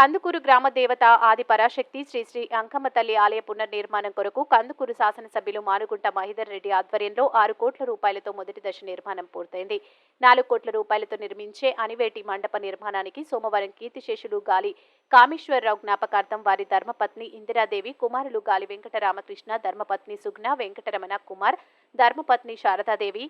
కందుకూరు గ్రామ దేవత ఆది పరాశక్తి శ్రీ శ్రీ అంకమ్మ తల్లి ఆలయ పునర్నిర్మాణం కొరకు కందుకూరు శాసనసభ్యులు మానుగుంట మహిదర్ రెడ్డి ఆధ్వర్యంలో ఆరు కోట్ల రూపాయలతో మొదటి దశ నిర్మాణం పూర్తయింది. నాలుగు కోట్ల రూపాయలతో నిర్మించే అనివేటి మండప నిర్మాణానికి సోమవారం కీర్తిశేషులు గాలి కామేశ్వరరావు జ్ఞాపకార్థం వారి ధర్మపత్ని ఇందిరాదేవి కుమారులు గాలి వెంకట రామకృష్ణ ధర్మపత్ని సుగ్న వెంకటరమణ కుమార్ ధర్మపత్ని శారదాదేవి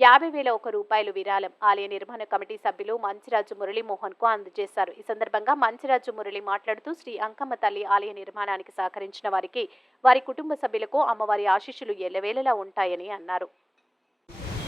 యాభై వేల ఒక రూపాయలు విరాళం. ఆలయ నిర్మాణ కమిటీ సభ్యులు మంచిరాజు మురళీమోహన్కు అందజేశారు. ఈ సందర్భంగా మంచిరాజు మురళి మాట్లాడుతూ శ్రీ అంకమ్మ తల్లి ఆలయ నిర్మాణానికి సహకరించిన వారికి వారి కుటుంబ సభ్యులకు అమ్మవారి ఆశీస్సులు ఎల్లవేళలా ఉంటాయని అన్నారు.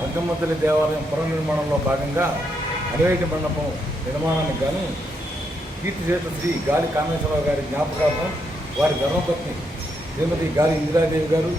అంకమ్మతల్లి దేవాలయం పునర్నిర్మాణంలో భాగంగా అరవేటి మండపం నిర్మాణానికి గాను కీర్తిశేష శ్రీ గాలి కామేశ్వరరావు గారి జ్ఞాపకార్థం వారి ధర్మపత్ని శ్రీమతి గాలి ఇందిరాదేవి గారు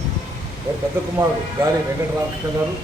వారి పెద్ద కుమారుడు గాలి వెంకటరామకృష్ణ గారు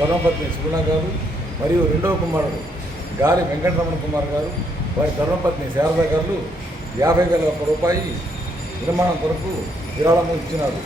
ధర్మపత్ని సుగుణ గారు మరియు రెండవ కుమారుడు గాలి వెంకటరమణ కుమార్ గారు వారి ధర్మపత్ని శారద గారు యాభై వేల ఒక్క రూపాయి నిర్మాణం కొరకు విరాళము ఇచ్చినారు.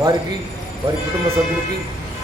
వారికి వారి కుటుంబ సభ్యులకి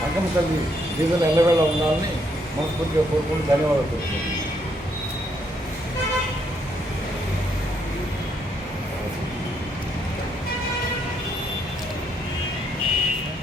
అంకమ్మ తల్లి దీవెన ఎల్లవేళ ఉండాలని మనస్ఫూర్తిగా కోరుకుంటూ ధన్యవాదాలు తెలుపుతున్నాను.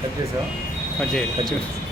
కట్ చేసావా? మంచి చేయండి